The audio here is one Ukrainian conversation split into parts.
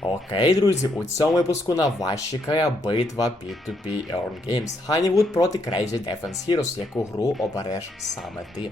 Окей, друзі, у цьому випуску на вас чекає битва P2P Earn Games Honeywood проти Crazy Defense Heroes, яку гру обереш саме ти.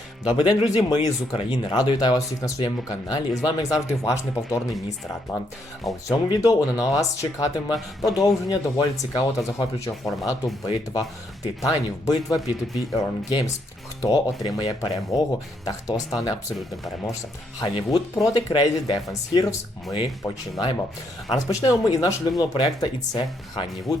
Добрий день, друзі, ми з України. Радо вітаю вас всіх на своєму каналі. І з вами, як завжди, ваш неповторний містер Атлант. А у цьому відео на вас чекатиме продовження доволі цікавого та захоплюючого формату битва титанів, битва P2P Earn Games. Хто отримає перемогу та хто стане абсолютним переможцем. Honeywood проти Crazy Defense Heroes. Ми починаємо. А розпочнемо ми із нашого улюбленого проекту, і це Honeywood.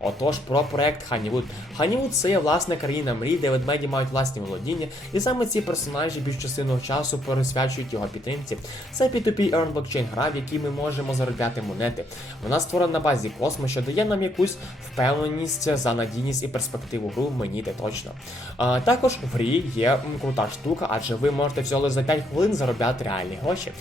Отож, про проект Honeywood. Honeywood це є власна країна мрій, де ведмеді мають власні володіння, і саме ці персонажі більш частину часу присвячують його підтримці. Це P2P Earn Blockchain гра, в якій ми можемо заробляти монети. Вона створена на базі Космо, що дає нам якусь впевненість за надійність і перспективу гру, мені те точно. А, також в грі є крута штука, адже ви можете всього за 5 хвилин заробляти реальні гроші.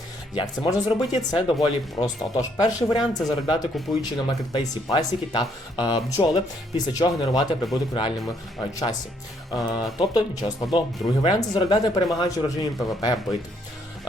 Як це можна зробити? Це доволі просто. Отож, перший варіант це заробляти купуючи на маркетплейсі пасіки та е, бджоли, після чого генерувати прибуток в реальному е, часі. Е, тобто нічого складного. Другий варіант це заробляти перемагаючи в режимі ПВП битв.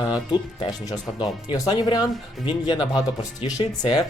Е, Тут теж нічого складного. І останній варіант він є набагато простіший. Це е,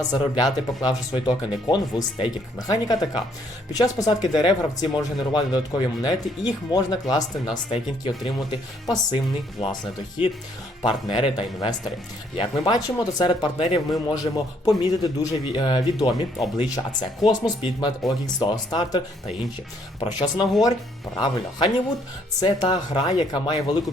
заробляти, поклавши свої токени кон в стейкінг. Механіка така: під час посадки дерев гравці можуть генерувати додаткові монети, і їх можна класти на стейкінг і отримувати пасивний власний дохід, партнери та інвестори. Як ми бачимо, то серед партнерів ми можемо помітити дуже е, відомі обличчя, а це Космос, Bitmap, OKX, Starter та інші. Про що це нам говорить? Правильно, Honeywood – це та гра, яка має велику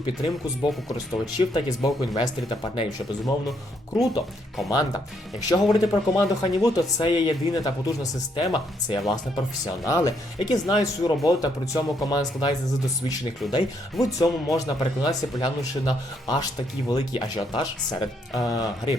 підтримку з боку користувачів, так і з боку інвесторів та партнерів, що безумовно круто. Команда. Якщо говорити про команду Ханіву, то це є єдина та потужна система, це є власне професіонали, які знають свою роботу, та при цьому команда складається з досвідчених людей. В цьому можна переконатися, поглянувши на аж такий великий ажіотаж серед е, гри.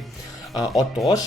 Е, отож.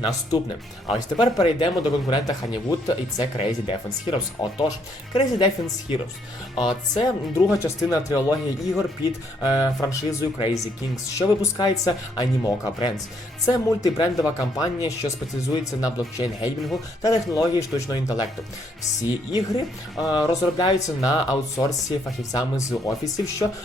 Наступне. А ось тепер перейдемо до конкурента Honeywood, і це Crazy Defense Heroes. Отож, Crazy Defense Heroes. Це друга частина трилогії ігор під е, франшизою Crazy Kings, що випускається Animoca Brands. Це мультибрендова компанія, що спеціалізується на блокчейн геймінгу та технології штучного інтелекту. Всі ігри розробляються на аутсорсі фахівцями з офісів, що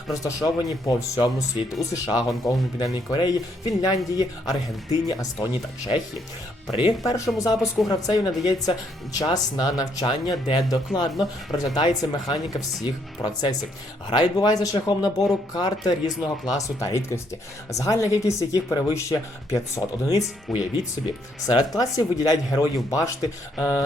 розташовані по всьому світу у США, Гонконгу, Південній Кореї, Фінляндії, Аргентині, Естонії та Чехії. При першому запуску гравцеві надається час на навчання, де докладно розглядається механіка всіх процесів. Гра відбувається шляхом набору карт різного класу та рідкості, загальна кількість яких перевищує 500 одиниць. Уявіть собі, серед класів виділяють героїв башти, е,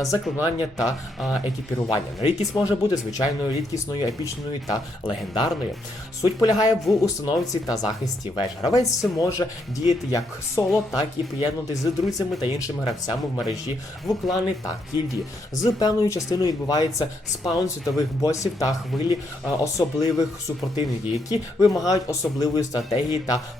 заклинання та е, екіпірування. Рідкість може бути звичайною рідкісною, епічною та легендарною. Суть полягає в установці та захисті веж. Гравець може діяти як соло, так і приєднутися з друзями та іншими гравцями в мережі в клани та гільдії. З певною частиною відбувається спаун світових босів та хвилі е, особливих супротивників, які вимагають особливої стратегії та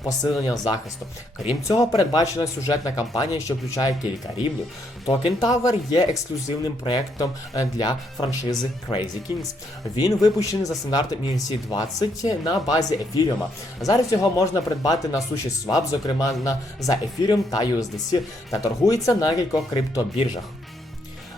посилення захисту. Крім цього, передбачена сюжетна кампанія, що включає кілька рівнів. Token Tower є ексклюзивним проєктом е, для франшизи Crazy Kings. Він випущений за стандартом ERC 20 на базі Ethereum. Зараз його можна придбати на суші Swap, зокрема на за Ethereum та USDC, та торгується на кількох криптобіржах.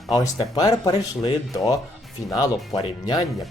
А ось тепер перейшли до фіналу порівняння.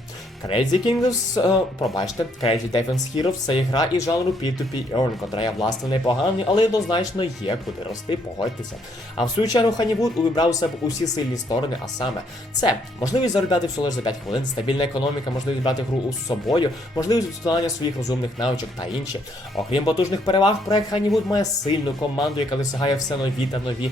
Crazy Kingdoms, е, пробачте, Crazy Defense Heroes це є гра із жанру P2P Earn, котра є власне непоганий, але однозначно є куди рости, погодьтеся. А в свою чергу Honeywood увібрав у себе усі сильні сторони, а саме це можливість заробляти всього лише за 5 хвилин, стабільна економіка, можливість брати гру у собою, можливість встановлення своїх розумних навичок та інші. Окрім потужних переваг, проект Honeywood має сильну команду, яка досягає все нові та нові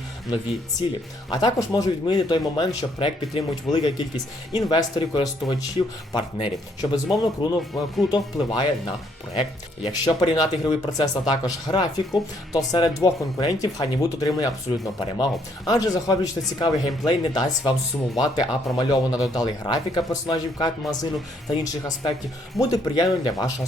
нові цілі. А також можу відмінити той момент, що проект підтримують велика кількість інвесторів, користувачів, партнерів, що безумовно круто, круто впливає на проект. Якщо порівняти ігровий процес, а також графіку, то серед двох конкурентів Honeywood отримує абсолютно перемогу. Адже захоплюючий та цікавий геймплей не дасть вам сумувати, а промальована деталі графіка персонажів карт магазину та інших аспектів буде приємним для вашого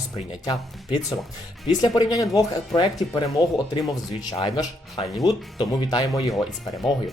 сприйняття. Підсумок. Після порівняння двох проєктів перемогу отримав, звичайно ж, Honeywood, тому вітаємо його із перемогою.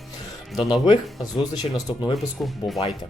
До нових зустрічей в наступному випуску. Бувайте!